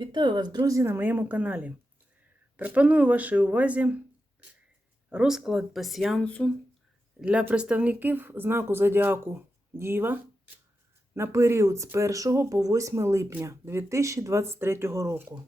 Вітаю вас, друзі, на моєму каналі. Пропоную вашій увазі розклад пасіянсу для представників знаку Зодіаку Діва на період з 1 по 8 липня 2023 року.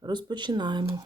Розпочинаємо.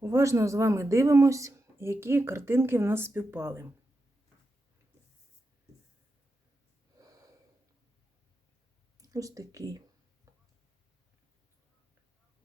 Уважно з вами дивимось, які картинки в нас співпали. Ось такий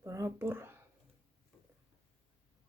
прапор,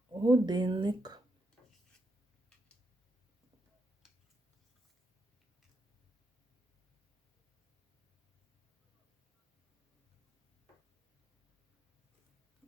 годинник.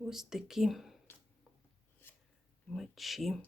Ось такі мечі.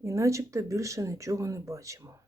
І начебто більше нічого не бачимо.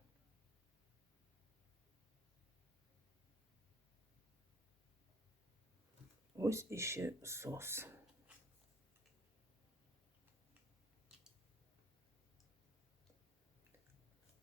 Ось іще сос.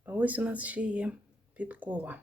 А ось у нас ще є підкова.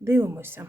Дивимося.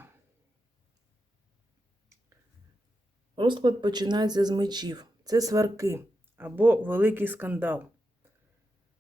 Розклад починається з мечів. Це сварки або великий скандал.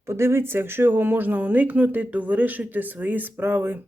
Подивіться, якщо його можна уникнути, то вирішуйте свої справи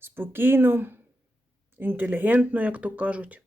спокійно, інтелігентно, як то кажуть,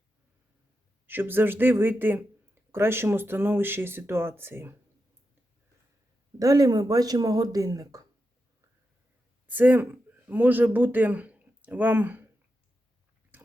щоб завжди вийти кращому становищі ситуації. Далі ми бачимо годинник. Це може бути вам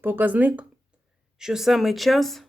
показник, що саме час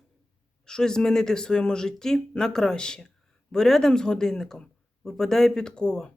щось змінити в своєму житті на краще, бо рядом з годинником випадає підкова.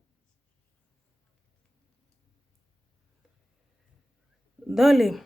Далі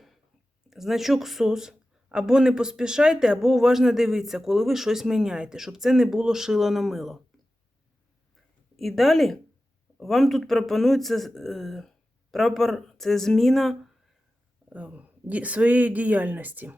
значок СОС. Або не поспішайте, або уважно дивіться, коли ви щось міняєте, щоб це не було шило на мило. І далі вам тут пропонується е, прапор, це зміна е, своєї діяльності.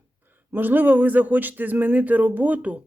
Можливо, ви захочете змінити роботу,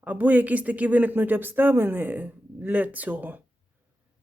або якісь такі виникнуть обставини для цього.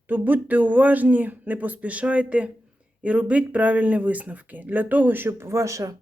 То будьте уважні, не поспішайте і робіть правильні висновки для того, щоб ваша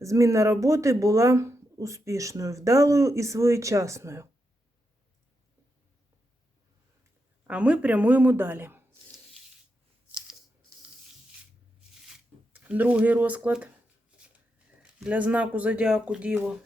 зміна роботи була успішною, вдалою і своєчасною. А ми прямуємо далі. Другий розклад для знаку Зодіаку Діво.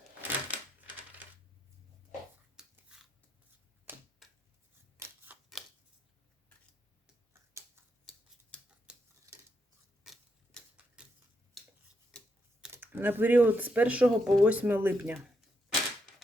На період з 1 по 8 липня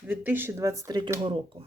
2023 року.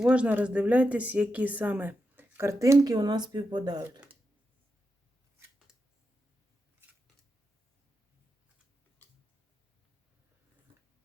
Уважно роздивляйтесь, які саме картинки у нас співпадають.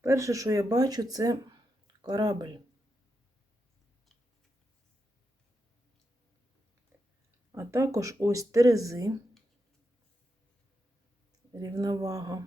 Перше, що я бачу, це корабль. А також ось терези, рівновага.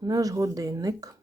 Наш годинник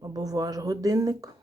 або ваш годинник.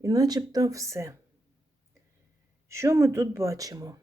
І начебто все. Що ми тут бачимо?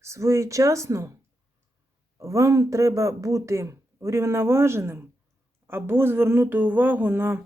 Своєчасно вам треба бути урівноваженим або звернути увагу на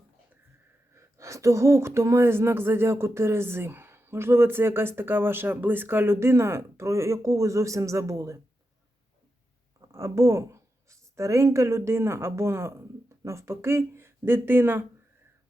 того, хто має знак зодіаку Терези. Можливо, це якась така ваша близька людина, про яку ви зовсім забули. Або старенька людина, або навпаки дитина,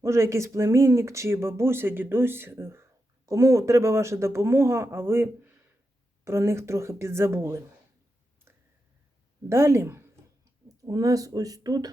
може якийсь племінник, чи бабуся, дідусь. Кому треба ваша допомога, а ви про них трохи підзабули. Далі у нас ось тут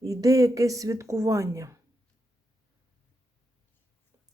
йде якесь святкування.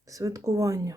Святкування.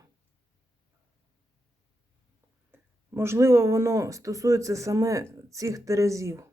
Можливо, воно стосується саме цих терезів.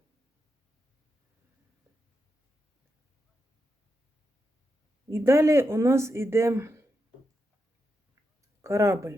І далі у нас іде корабль.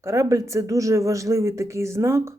Корабль це дуже важливий такий знак,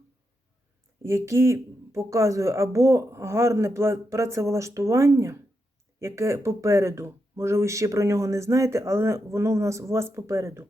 який показує або гарне працевлаштування, яке попереду. Може, ви ще про нього не знаєте, але воно в нас у вас попереду.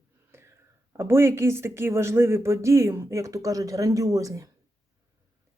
Або якісь такі важливі події, як то кажуть, грандіозні.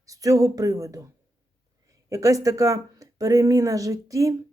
З цього приводу. Якась така переміна в житті.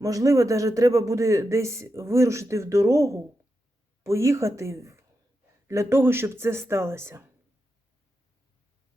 Можливо, навіть треба буде десь вирушити в дорогу, поїхати для того, щоб це сталося.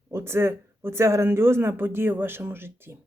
Оце, оця грандіозна подія в вашому житті.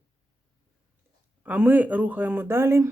А ми рухаємо далі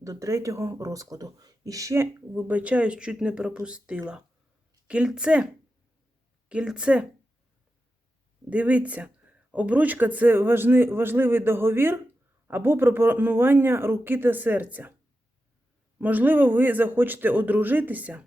до третього розкладу. І ще, вибачаюсь, чуть не пропустила. Кільце. Кільце. Дивіться, обручка це важливий договір або пропонування руки та серця. Можливо, ви захочете одружитися,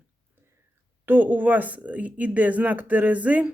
то у вас іде знак Терези,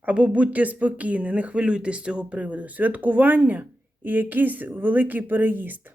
або будьте спокійні, не хвилюйтесь з цього приводу. Святкування і якийсь великий переїзд.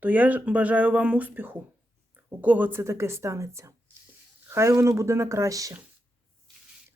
То я бажаю вам успіху, у кого це таке станеться. Хай воно буде на краще.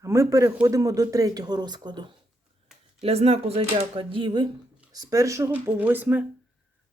А ми переходимо до третього розкладу. Для знаку Зодіака Діви з 1 по 8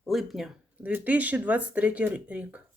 липня 2023 рік.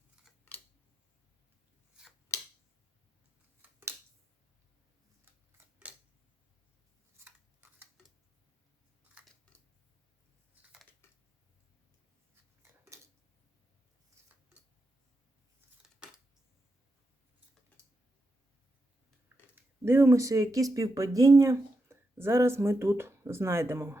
Дивимося, які співпадіння зараз ми тут знайдемо.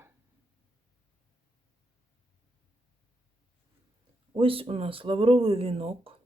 Ось у нас лавровий вінок.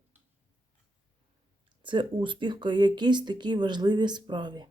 Це успіх в якійсь такій важливій справі.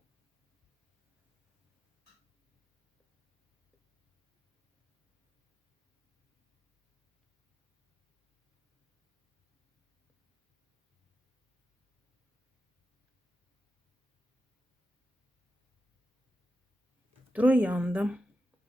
Троянда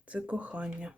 це кохання.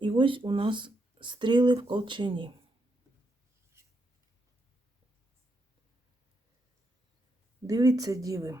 І ось у нас стріли в колчані. Дивіться, діви.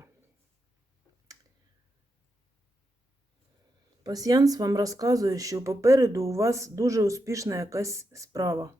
Пасьянс вам розказує, що попереду у вас дуже успішна якась справа.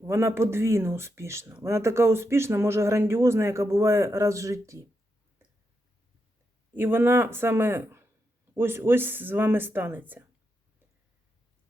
Вона подвійно успішна. Вона така успішна, може грандіозна, яка буває раз в житті. І вона саме ось ось з вами станеться,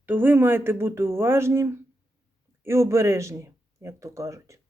то ви маєте бути уважні і обережні, як то кажуть,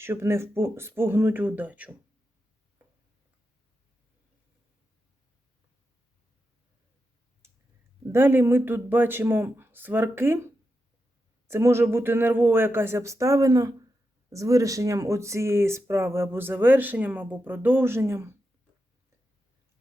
щоб не спугнути удачу. Далі ми тут бачимо сварки. Це може бути нервова якась обставина з вирішенням оцієї справи або завершенням, або продовженням.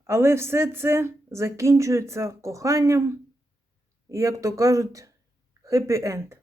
Але все це закінчується коханням і, як то кажуть, end.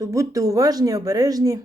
То будьте уважні, обережні.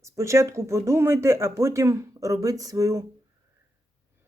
Спочатку подумайте, а потім робіть свою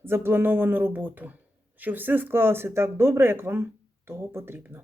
заплановану роботу, щоб все склалося так добре, як вам того потрібно.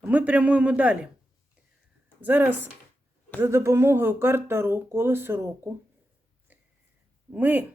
А ми прямуємо далі. Зараз за допомогою карт Таро, колесо року, ми е,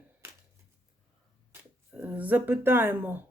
запитаємо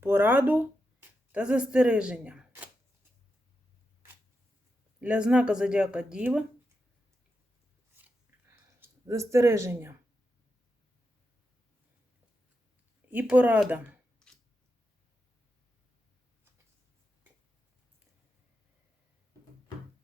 пораду та застереження для знака Зодіака Діва. Застереження. І порада.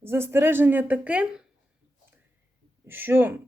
Застереження таке, що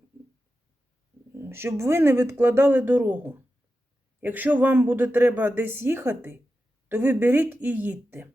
щоб ви не відкладали дорогу. Якщо вам буде треба десь їхати, то ви беріть і їдьте.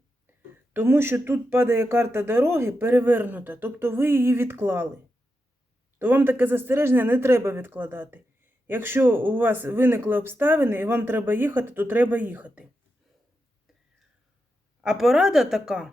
Тому що тут падає карта дороги перевернута, тобто ви її відклали. То вам таке застереження не треба відкладати. Якщо у вас виникли обставини і вам треба їхати, то треба їхати. А порада така,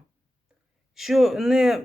що не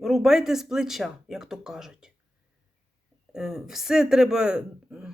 рубайте з плеча, як то кажуть. Е, Все треба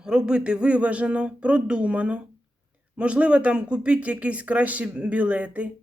робити виважено, продумано. Можливо, там купіть якісь кращі білети.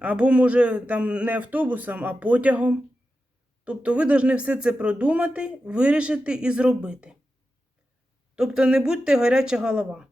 Або, може, там не автобусом, а потягом. Тобто ви повинні все це продумати, вирішити і зробити. Тобто не будьте гаряча голова.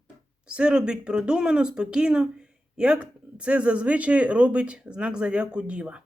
Все робіть продумано, спокійно, як це зазвичай робить знак зодіаку Діва.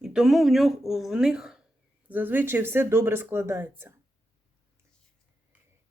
І тому в, нього, в них зазвичай все добре складається.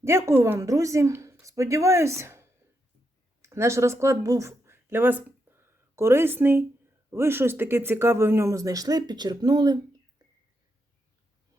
Дякую вам, друзі. Сподіваюсь, наш розклад був для вас корисний. Ви щось таке цікаве в ньому знайшли, підчерпнули.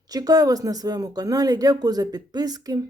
Чекаю вас на своєму каналі. Дякую за підписки.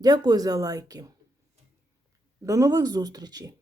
Дякую за лайки. До нових зустрічей!